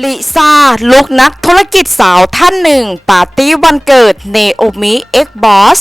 ลิซ่าลูกนักธุรกิจสาวท่านหนึ่ง ปาร์ตี้วันเกิดเนโอมิเอ็กบอส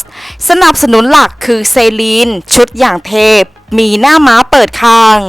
สนับสนุนหลักคือเซลีน ชุดอย่างเทพ มีหน้าม้าเปิดคาง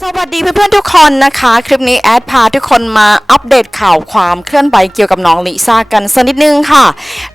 สวัสดีเพื่อนๆทุกคนนะคะ คลิปนี้แอดพาทุกคนมาอัปเดตข่าวความเคลื่อนไหวเกี่ยวกับน้องลิซ่ากันสักนิดนึงค่ะ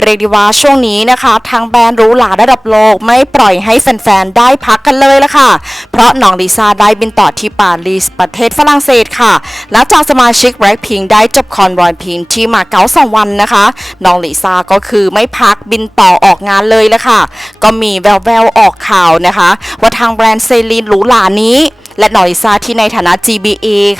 เรียกได้ว่าช่วงนี้นะคะ ทางแบรนด์หรูหราระดับโลกไม่ปล่อยให้แฟนๆได้พักกันเลยละค่ะ เพราะน้องลิซ่าได้บินต่อที่ปารีสประเทศฝรั่งเศสค่ะ หลังจากสมาชิกแบล็คพิงได้จบคอนวอยพิงที่มาเก๊าสองวันนะคะน้องลิซ่าก็คือไม่พักบินต่อออกงานเลยละค่ะ ก็มีแววๆออกข่าวนะคะ ว่าทางแบรนด์เซรีนหรูหรานี้ และนอริซาที่ในฐานะ GBA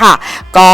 ค่ะ ก็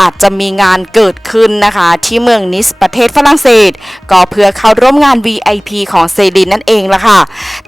อาจจะมีงานเกิดขึ้นนะคะ ที่เมืองนิสประเทศฝรั่งเศส ก็เพื่อเข้าร่วมงาน VIP ของเซรีนนั่นเองละค่ะ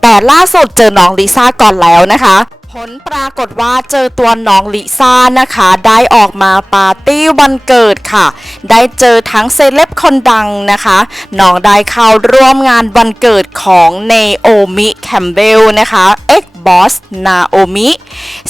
แต่ล่าสุดเจอน้องลิซ่าก่อนแล้วนะคะผลปรากฏว่าเจอตัวน้องลิซ่านะคะ ได้ออกมาปาร์ตี้วันเกิดค่ะ ได้เจอทั้งเซเลบคนดังนะคะน้องได้เข้าร่วมงานวันเกิดของเนโอมิแคมเบลนะคะเอ็ก บอส นาโอมิ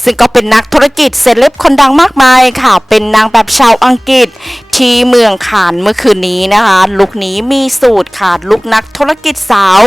ซึ่งก็เป็นนักธุรกิจเซเลบคนดังมากมายค่ะ เป็นนางแบบชาวอังกฤษที่เมืองคานเมื่อคืนนี้นะคะ ลุคนี้มีสูตรค่ะ ลุคนักธุรกิจสาว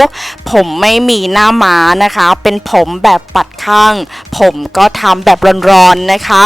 ผมไม่มีหน้าหมานะคะ เป็นผมแบบปัดข้าง ผมก็ทำแบบร้อนๆนะคะ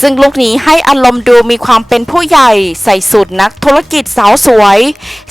ซึ่งลุคนี้ให้อารมณ์ดูมีความเป็นผู้ใหญ่ใส่สูตรนักธุรกิจสาวสวย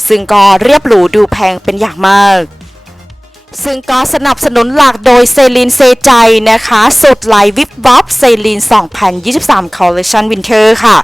ซึ่งก็เรียบหรูดูแพงเป็นอย่างมาก ซึ่งก็สนับสนุนหลักโดยเซรีนเซใจนะคะ สุดไหลวิบวับเซรีน2023 Collection Winter ค่ะ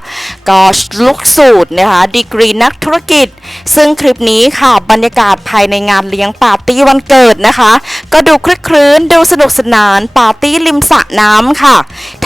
ก็ลุกสูตรนะคะ ดีกรีนักธุรกิจ ซึ่งคลิปนี้ค่ะ บรรยากาศภายในงานเลี้ยงปาร์ตี้วันเกิดนะคะ ก็ดูคลึกครื้น ดูสนุกสนาน ปาร์ตี้ริมสระน้ำค่ะ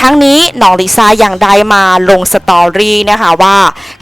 ทั้งนี้น้องลิซ่าอย่างได้มาลงสตอรี่นะคะว่า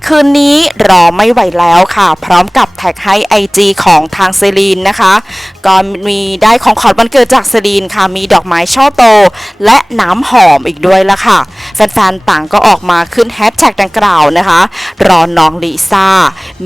คืนนี้รอไม่ไหวแล้วค่ะ พร้อมกับแท็กให้ IG ของทางเซรีนนะคะ ก็มีได้ของขวัญวันเกิดจากเซรีนค่ะ มีดอกไม้ช่อโต และน้ำหอมอีกด้วยละค่ะ แฟนๆ ต่างก็ออกมาขึ้นแฮชแท็กดังกล่าวนะคะ รอน้องลิซ่า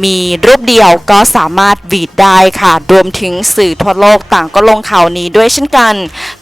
มีรูปเดียวก็สามารถวีดได้ค่ะ รวมถึงสื่อทั่วโลกต่างก็ลงข่าวนี้ด้วยเช่นกัน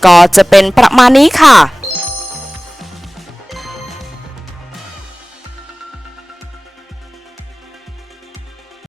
ก็จะเป็นประมาณนี้ค่ะ